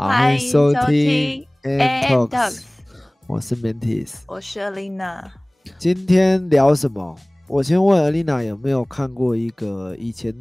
好，欢迎收收听听 AM AM Talks，Talks，我是 Mantis，。我是 Alina。今天聊什么？我先问 Alina 有没有看过一个以前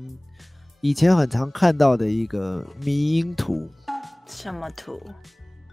以前很常看到的一个迷因图，什么图？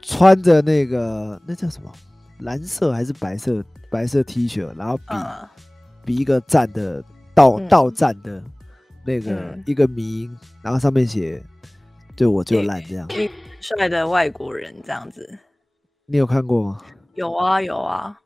穿着那个那叫什么？蓝色还是白色？白色 T 恤，然后比、嗯，比一个站的倒嗯。倒站的那个、嗯。一个迷因，然后上面写“对我就烂”这样，一帅的外国人这样子。你有看过吗？有啊有啊，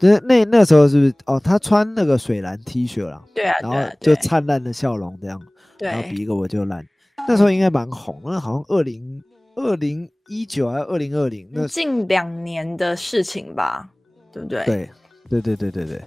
那那那时候是不是哦？他穿那个水蓝 T 恤啦，对啊然后就灿烂的笑容这样，然后比，一个我就烂。那时候应该蛮红，那好像二零二零一九还是二零二零？那近两年的事情吧，对不对？对对对对对对，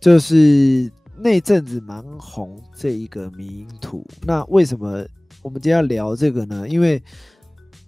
就是那阵子蛮红这一个迷因图。那为什么我们今天要聊这个呢？因为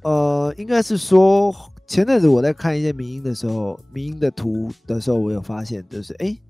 呃，应该是说前阵子我在看一些迷音的时候，迷音的图的时候，我有发现就是哎。诶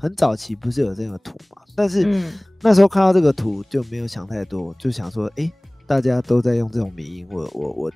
很早期不是有这样的图嘛？但是嗯那时候看到这个图就没有想太多，就想说，哎、大家都在用这种迷音，我我我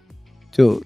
就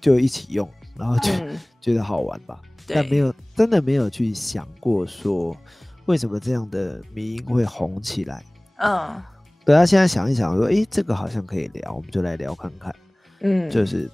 就一起用，然后就、嗯，觉得好玩吧。但没有真的没有去想过说，为什么这样的迷音会红起来？嗯对啊，现在想一想，说，哎、这个好像可以聊，我们就来聊看看。嗯，就是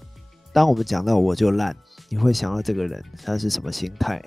当我们讲到我就烂，你会想到这个人他是什么心态？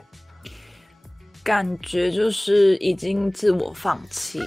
感觉就是已经自我放弃，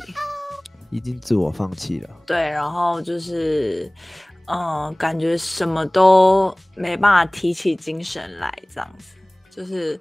已经自我放弃了。对，然后就是，嗯、感觉什么都没办法提起精神来，这样子，就是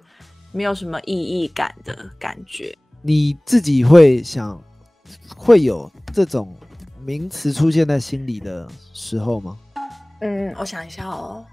没有什么意义感的感觉。你自己会想会有这种名词出现在心里的时候吗？嗯，我想一下哦，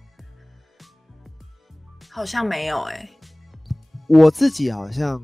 好像没有哎、我自己好像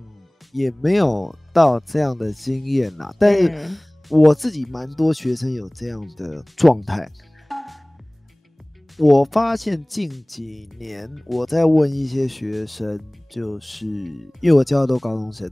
也没有到这样的经验啦，但是嗯。我自己蛮多学生有这样的状态。我发现近几年我在问一些学生，就是因为我教的都高中生，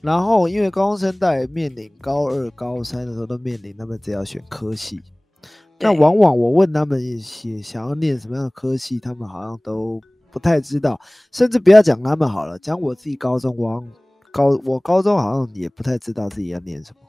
然后因为高中生在面临高二、高三的时候都面临他们只要选科系，那往往我问他们一些想要念什么样的科系，他们好像都不太知道，甚至不要讲他们好了，讲我自己高中，我好像高我高中好像也不太知道自己要念什么。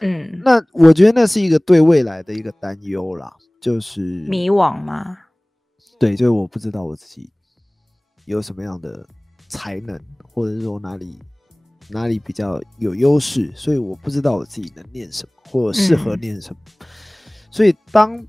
嗯，那我觉得那是一个对未来的一个担忧啦，就是迷惘吗？对，就是我不知道我自己有什么样的才能，或者是说哪里哪里比较有优势，所以我不知道我自己能念什么，或者适合嗯念什么。所以当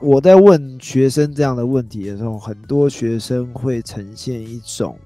我在问学生这样的问题的时候，很多学生会呈现一种，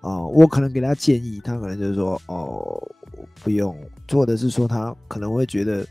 啊、我可能给他建议，他可能就是说，哦，不用，或者是说他可能会觉得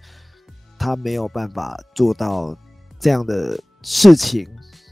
他没有办法做到这样的事情，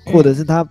或者是他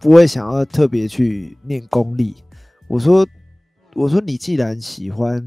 不会想要特别去念功力。我说，我说你既然喜欢，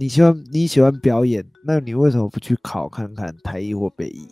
你喜欢你喜欢表演，那你为什么不去考看看台艺或北艺？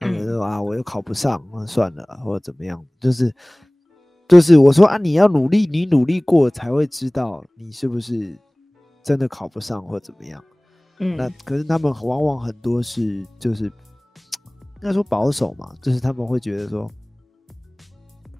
他们嗯说啊，我又考不上，那算了啊，或者怎么样，就是就是我说啊，你要努力，你努力过才会知道你是不是真的考不上或怎么样。嗯那嗯可是他们往往很多是就是 应该说保守嘛，就是他们会觉得说，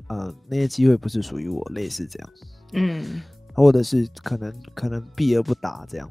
呃，那些机会不是属于我，类似这样，嗯或者是可能可能避而不答这样。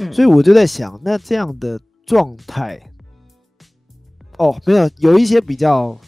嗯，所以我就在想，那这样的状态，哦，没有，有一些比较，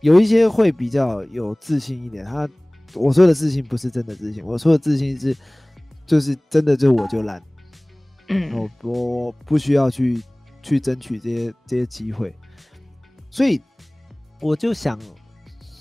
有一些会比较有自信一点。他我说的自信不是真的自信，我说的自信是，就是真的就我就烂，嗯我我不需要去去争取这些这些机会，所以我就想，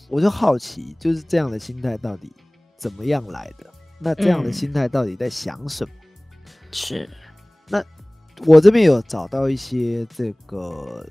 我就好奇，就是这样的心态到底怎么样来的？那这样的嗯心态到底在想什么？是我这边有找到一些这个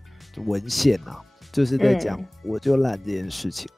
文献啊，就是在讲嗯我就烂这件事情。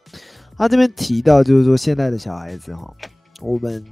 他这边提到，就是说现在的小孩子哈，我们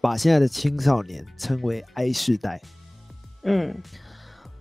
把现在的青少年称为 I 世代。嗯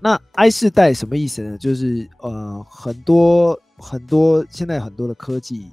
那 I 世代什么意思呢？就是呃，很多很多现在很多的科技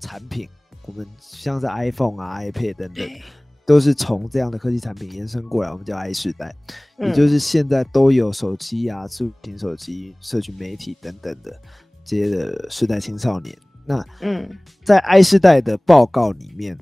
产品，我们像是 iPhone 啊、iPad 等等，对都是从这样的科技产品延伸过来，我们叫 I 时代，也嗯就是现在都有手机啊、智能手机、社群媒体等等的。接的世代青少年。那嗯在 I 世代的报告里面，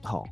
好、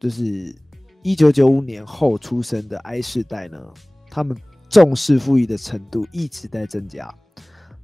就是一九九五年后出生的 I 世代呢，他们重视富裕的程度一直在增加，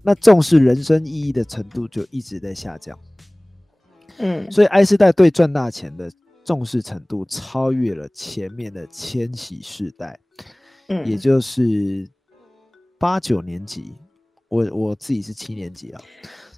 那重视人生意义的程度就一直在下降。嗯所以 I 世代对赚大钱的重视程度超越了前面的千禧世代，嗯，也就是八九年级，我我自己是七年级啊，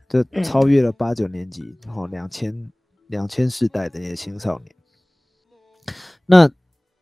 就嗯。超越了八九年级，然后两千两千世代的那些青少年，那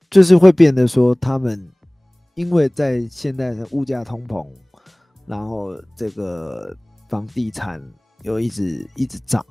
就是会变得说，他们因为在现在的物价通膨，然后这个房地产又一直一直涨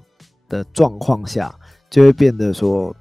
的状况下，就会变得说，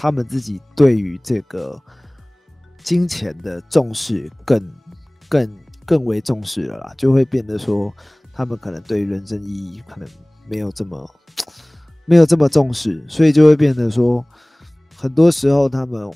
他们自己对于这个金钱的重视更更更为重视了啦，就会变得说，他们可能对于人生意义可能没有这么 没有这么重视，所以就会变得说，很多时候他们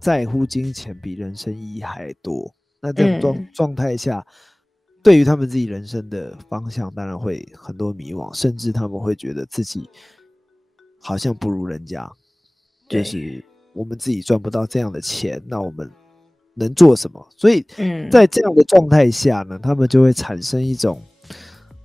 在乎金钱比人生意义还多。那这种状嗯状态下，对于他们自己人生的方向，当然会很多迷惘，甚至他们会觉得自己好像不如人家，就是我们自己赚不到这样的钱，那我们能做什么？所以嗯在这样的状态下呢，他们就会产生一种，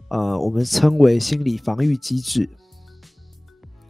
呃，我们称为心理防御机制。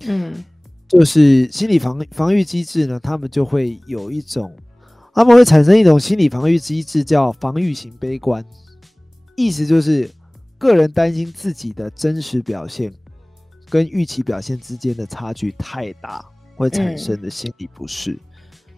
嗯就是心理防防御机制呢，他们就会有一种，他们会产生一种心理防御机制，叫防御型悲观。意思就是，个人担心自己的真实表现跟预期表现之间的差距太大，会产生的心理不适，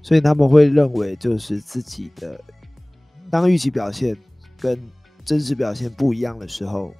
所以他们会认为，就是自己的当预期表现跟真实表现不一样的时候，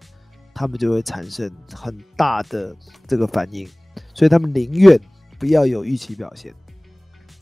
他们就会产生很大的这个反应。所以他们宁愿不要有预期表现，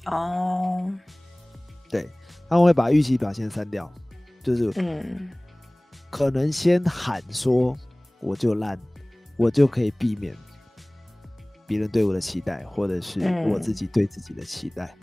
哦。对，他们会把预期表现删掉，就是嗯。可能先喊说我就烂，我就可以避免别人对我的期待，或者是我自己对自己的期待。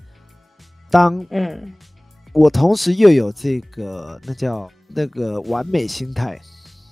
当嗯我同时又有这个那叫那个完美心态、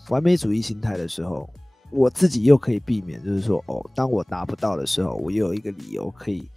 完美主义心态的时候，我自己又可以避免，就是说，哦，当我达不到的时候，我又有一个理由可以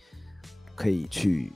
可以去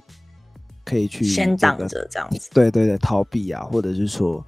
可以去先这个挡着这样子，对对对，逃避啊，或者是说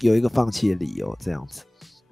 有一个放弃的理由这样子。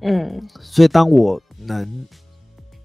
嗯所以当我能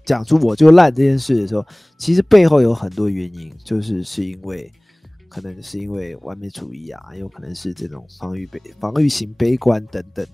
讲出我就烂这件事的时候，其实背后有很多原因，就是是因为可能是因为完美主义啊，有可能是这种防御悲防御型悲观等等。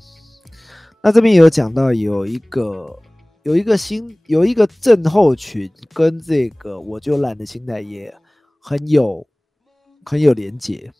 那这边有讲到有一个有一个心有一个症候群跟这个我就烂的心态也很有很有连结，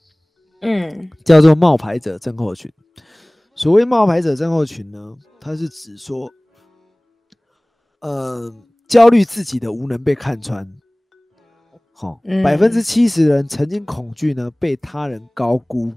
嗯叫做冒牌者症候群。所谓冒牌者症候群呢，它是指说，呃，焦虑自己的无能被看穿。好、百分之嗯七十人曾经恐惧呢被他人高估，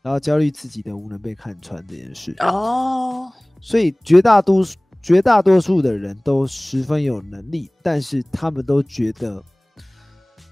然后焦虑自己的无能被看穿这件事。哦所以绝大多数绝大多数的人都十分有能力，但是他们都觉得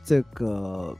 这个，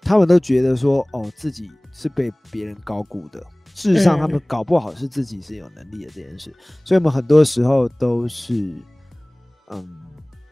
他们都觉得说，哦，自己是被别人高估的。事实上，他们嗯搞不好是自己是有能力的这件事。所以，我们很多时候都是，嗯，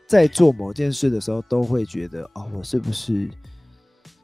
在做某件事的时候，都会觉得，哦，我是不是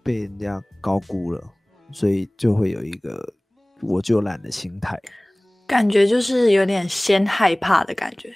被人家高估了？所以就会有一个我就懒的心态。感觉就是有点先害怕的感觉，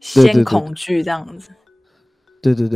先恐惧这样子。对对对，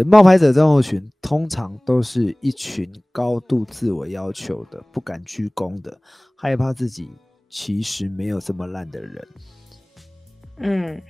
冒牌者症候群通常都是一群高度自我要求的、不敢鞠躬的、害怕自己其实没有这么烂的人，嗯。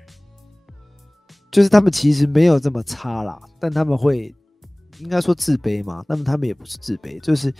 就是他们其实没有这么差啦，但他们会应该说自卑嘛，那么他们也不是自卑，就是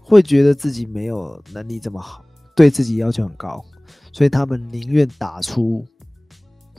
会觉得自己没有能力这么好，对自己要求很高，所以他们宁愿打出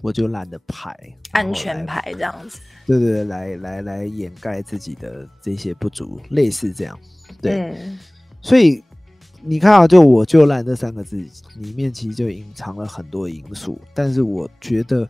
我就懒得排，安全来牌这样子。对对对，来来来掩盖自己的这些不足，类似这样。对，嗯所以你看啊，就我就烂这三个字里面，其实就隐藏了很多因素。但是我觉得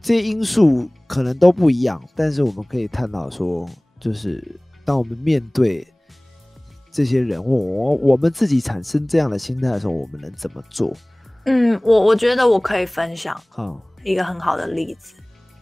这些因素可能都不一样，但是我们可以探讨说，就是当我们面对这些人物，我我们自己产生这样的心态的时候，我们能怎么做？嗯，我我觉得我可以分享好，一个很好的例子，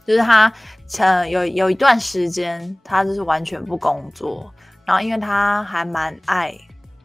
就是他呃有有一段时间他就是完全不工作，然后因为他还蛮爱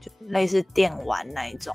就类似电玩那一种，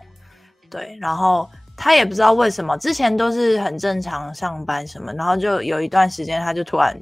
对，然后他也不知道为什么之前都是很正常上班什么，然后就有一段时间他就突然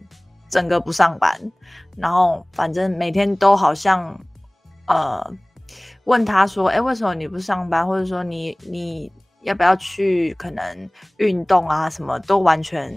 整个不上班，然后反正每天都好像呃问他说，哎，为什么你不上班，或者说你你。要不要去？可能运动啊，什么都完全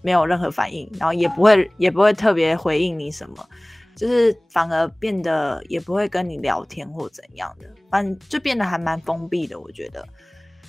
没有任何反应，然后也不会也不会特别回应你什么，就是反而变得也不会跟你聊天或怎样的，反正就变得还蛮封闭的，我觉得。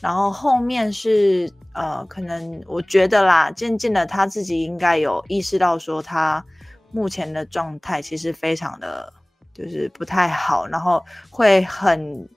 然后后面是呃，可能我觉得啦，渐渐的他自己应该有意识到说，他目前的状态其实非常的就是不太好，然后会很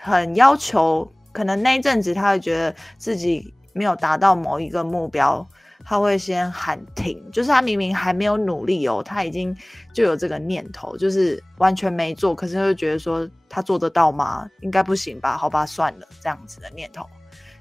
很要求。可能那一阵子，他会觉得自己没有达到某一个目标，他会先喊停。就是他明明还没有努力哦，他已经就有这个念头，就是完全没做，可是又觉得说他做得到吗？应该不行吧？好吧，算了，这样子的念头，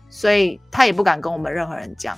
所以他也不敢跟我们任何人讲。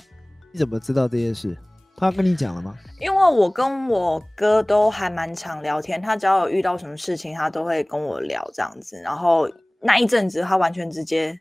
你怎么知道这件事？他跟你讲了吗？因为我跟我哥都还蛮常聊天，他只要有遇到什么事情，他都会跟我聊这样子。然后那一阵子，他完全直接。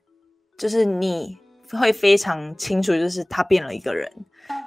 就是你会非常清楚，就是他变了一个人，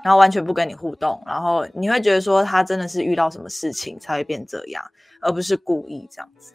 然后完全不跟你互动，然后你会觉得说他真的是遇到什么事情才会变这样，而不是故意这样子。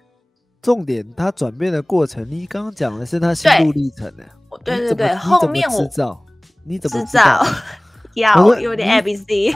重点，他转变的过程，你刚刚讲的是他心路历程呢？对对对，后面我知道，你怎么知道？要有点 A B C，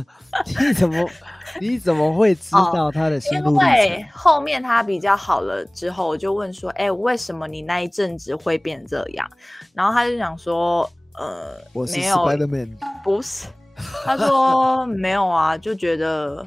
你怎么？你怎么会知道他的心路历程？因为后面他比较好了之后，我就问说：“哎，为什么你那一阵子会变这样？”然后他就想说：“呃，我是 Spiderman，不是。”他说：“没有啊，就觉得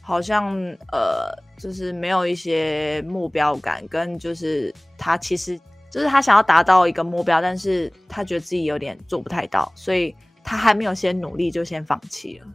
好像呃，就是没有一些目标感，跟就是他其实就是他想要达到一个目标，但是他觉得自己有点做不太到，所以他还没有先努力就先放弃了。”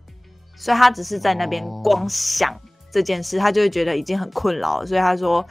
所以他只是在那边光想这件事，他就会觉得已经很困扰，所以他说：“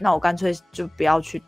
那我干脆就不要去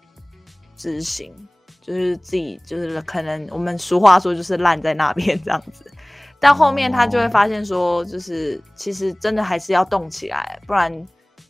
执行，就是自己就是可能我们俗话说就是烂在那边这样子。”但后面他就会发现说，就是其实真的还是要动起来，不然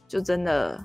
就真的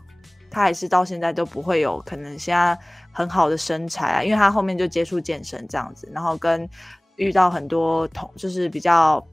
他还是到现在都不会有可能现在很好的身材啊，因为他后面就接触健身这样子，然后跟遇到很多同就是比较。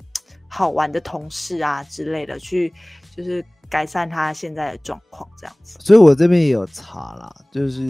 好玩的同事啊之类的，去就是改善他现在的状况，这样子。所以我这边也有查啦，就是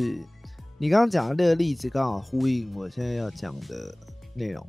你刚刚讲的那个例子，刚好呼应我现在要讲的内容。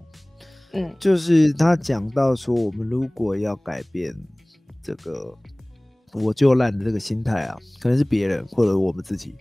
嗯，就是他讲到说，我们如果要改变这个我就烂的这个心态啊，可能是别人或者我们自己。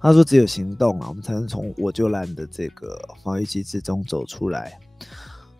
他说，只有行动啊，我们才能从我就烂的这个防御机制中走出来。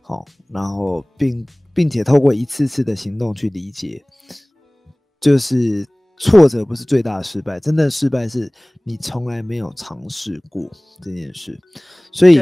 好，然后并并且透过一次次的行动去理解，就是挫折不是最大的失败，真的失败是你从来没有尝试过这件事。所以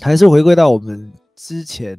还是回归到我们之前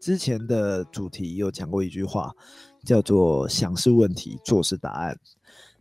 之前的主题，有讲过一句话，叫做“想是问题，做是答案”。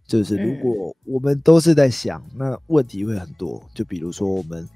就是如果我们都是在想，那问题会很多。就比如说，我们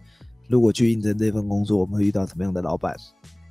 如果去应征这份工作，我们会遇到什么样的老板？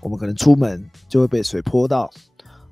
我们可能出门就会被水泼到，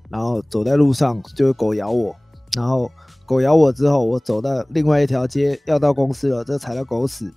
然后走在路上就会狗咬我，然后狗咬我之后，我走到另外一条街要到公司了，这踩到狗屎，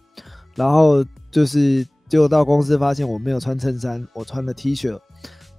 然后就是就到公司发现我没有穿衬衫，我穿了 T 恤，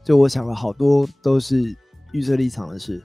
就我想了好多都是预设立场的事，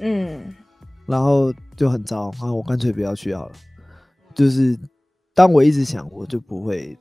嗯，然后就很糟，啊，我干脆不要去好了，就是当我一直想，我就不会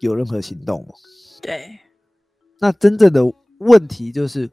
有任何行动嘛，对。那真正的问题就是，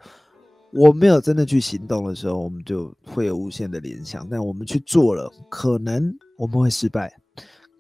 我没有真的去行动的时候，我们就会有无限的联想。但我们去做了，可能我们会失败，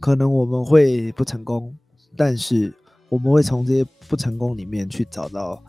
可能我们会不成功，但是我们会从这些不成功里面去找到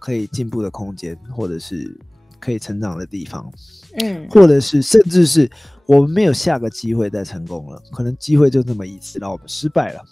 可以进步的空间，或者是可以成长的地方。嗯，或者是甚至是我们没有下个机会再成功了，可能机会就这么一次，让我们失败了。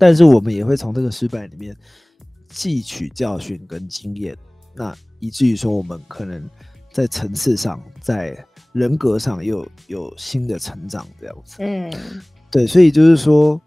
但是我们也会从这个失败里面。汲取教训跟经验，那以至于说我们可能在层次上，在人格上又有新的成长这样子。嗯，对，所以就是说，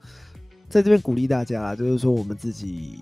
在这边鼓励大家啦，就是说我们自己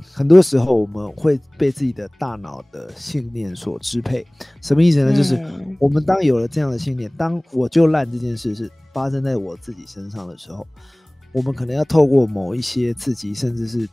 很多时候我们会被自己的大脑的信念所支配。什么意思呢？就是嗯我们当有了这样的信念，当我就烂这件事是发生在我自己身上的时候，我们可能要透过某一些刺激，甚至是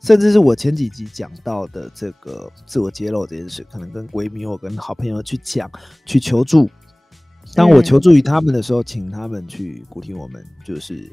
甚至是我前几集讲到的这个自我揭露这件事，可能跟闺蜜或跟好朋友去讲，去求助。当我嗯求助于他们的时候，请他们去鼓励我们，就是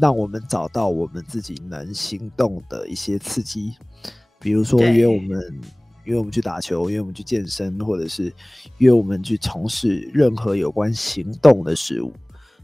让我们找到我们自己能行动的一些刺激，比如说约我们约我们去打球，约我们去健身，或者是约我们去从事任何有关行动的事物，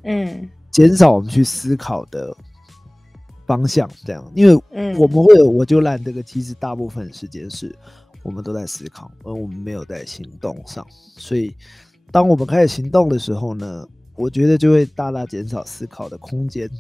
嗯减少我们去思考的方向。这样，因为嗯，我们会有我就烂这个，其实大部分时间是我们都在思考，而我们没有在行动上。所以，当我们开始行动的时候呢，我觉得就会大大减少思考的空间。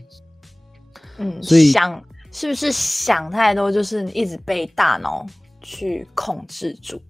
嗯，所以想是不是想太多，就是一直被大脑去控制住？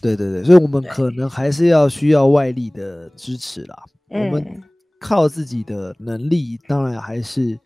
对对对，所以我们可能还是要需要外力的支持啦。我们嗯靠自己的能力，当然还是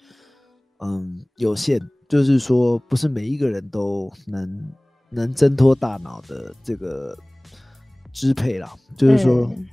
嗯有限，就是说不是每一个人都能能挣脱大脑的这个支配啦。就是说，嗯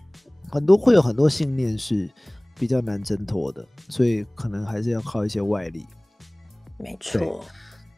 很多会有很多信念是比较难挣脱的，所以可能还是要靠一些外力。没错，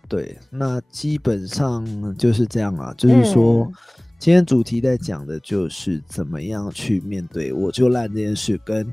对，那基本上就是这样啊，就是说，嗯。今天主题在讲的就是怎么样去面对我就烂这件事，跟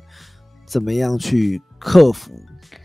怎么样去克服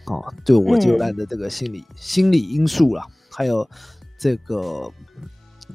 哦，对我就烂的这个心理、心理因素啦，还有这个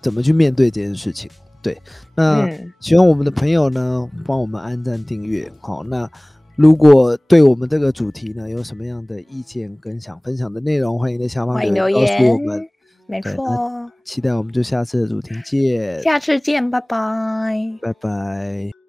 怎么去面对这件事情。对，那嗯喜欢我们的朋友呢，帮我们按赞订阅。好，那如果对我们这个主题呢有什么样的意见跟想分享的内容，欢迎在下方留留言告诉我言们。没错，期待我们就下次的主题见，下次见，拜拜。拜拜。